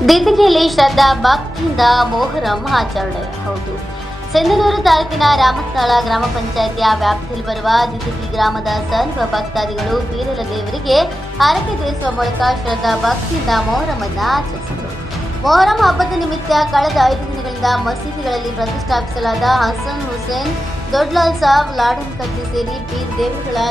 ದಿದ್ದಿಗೆಯಲ್ಲಿ ಶ್ರದ್ಧಾ, ಭಕ್ತಿಯಿಂದ ಮೊಹರಂ ಆಚರಣೆ. ಹೌದು. ಸಿಂಧನೂರು ತಾಲೂಕಿನ ರಾಮಸ್ಥಳ ಗ್ರಾಮ ಪಂಚಾಯಿತಿಯ ವ್ಯಾಪ್ತಿಯಲ್ಲಿ ಬರುವ ದಿದ್ದಿಗಿ ಗ್ರಾಮದ ಸರ್ವ ಭಕ್ತಾದಿಗಳು ಬೀರಲ ದೇವರಿಗೆ ಹರಕೆ ತೀರಿಸುವ ಮೂಲಕ ಶ್ರದ್ಧಾ, ಭಕ್ತಿಯಿಂದ ಮೊಹರಮನ್ನ ಆಚರಿಸಿದರು. ಮೊಹರಂ ಹಬ್ಬದ ನಿಮಿತ್ತ ಕಳೆದ ಐದು ದಿನಗಳಿಂದ ಮಸೀದಿಗಳಲ್ಲಿ ಪ್ರತಿಷ್ಠಾಪಿಸಲಾದ ಹಸನ್ ಹುಸೇನ್, ದೊಡ್ಲಾಲ್ ಸಾಬ್, ಲಾಡನ್ ಕಟ್ಟಿ ಸೇರಿ ಬೀರ್ ದೇವರುಗಳ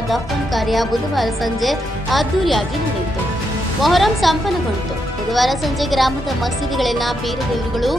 ದಫನ್ ಕಾರ್ಯ ಬುಧವಾರ ಸಂಜೆ ಅದ್ದೂರಿಯಾಗಿ ನಡೆಯಿತು. ಮೊಹರಂ ಸಂಪನ್ನಗೊಂಡಿತು. ಬುಧವಾರ ಸಂಜೆ ಗ್ರಾಮದ ಮಸೀದಿಗಳನ್ನ ಬೇರೆ ದೇವರುಗಳು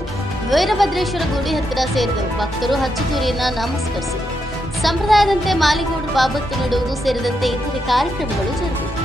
ವೀರಭದ್ರೇಶ್ವರ ಗುಡಿ ಹತ್ತಿರ ಸೇರಿದರು ಭಕ್ತರು ಹಚ್ಚುತೂರಿಯನ್ನ ನಮಸ್ಕರಿಸಿದರು. ಸಂಪ್ರದಾಯದಂತೆ ಮಾಲಿಗೌಡರು ಬಾಬತ್ತು ನೀಡುವುದು ಸೇರಿದಂತೆ ಇತರೆ ಕಾರ್ಯಕ್ರಮಗಳು ಜರುಗಿತು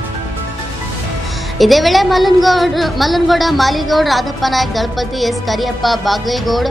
ಇದೇ ವೇಳೆ ಮಲ್ಲನಗೌಡ ಮಲ್ಲನಗೌಡ, ಮಾಲಿಗೌಡ, ರಾಧಪ್ಪ ನಾಯಕ್, ದಳಪತಿ ಎಸ್ ಕರಿಯಪ್ಪ, ಬಾಗೇಗೌಡ,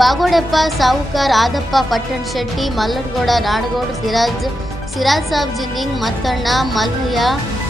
ಬಾಗೋಡಪ್ಪ, ಸಾವುಕಾರ್, ಆದಪ್ಪ, ಪಟ್ಟಣ ಶೆಟ್ಟಿ, ಮಲ್ಲನಗೌಡ, ನಾಡಗೌಡ, ಸಿರಾಜ್ ಸಿರಾಜ್ ಸಾಬ್, ಜಿನ್ನಿಂಗ್, ಮತ್ತಣ್ಣ, ಮಲ್ಲಯ್ಯ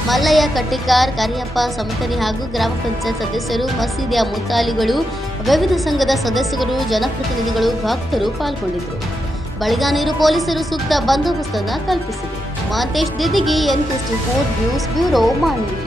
ಮಲ್ಲಯ್ಯ ಕಟ್ಟಿಕಾರ್, ಕರಿಯಪ್ಪ ಸಮತನಿ ಹಾಗೂ ಗ್ರಾಮ ಪಂಚಾಯತ್ ಸದಸ್ಯರು, ಮಸೀದಿಯ ಮುತಾಲಿಗಳು, ವಿವಿಧ ಸಂಘದ ಸದಸ್ಯರು, ಜನಪ್ರತಿನಿಧಿಗಳು, ಭಕ್ತರು ಪಾಲ್ಗೊಂಡಿದ್ದರು. ಬಳಿಗಾನೀರು ಪೊಲೀಸರು ಸೂಕ್ತ ಬಂದೋಬಸ್ತನ್ನು ಕಲ್ಪಿಸಿದರು Mahantesh Didigi N four news bureau Manvi.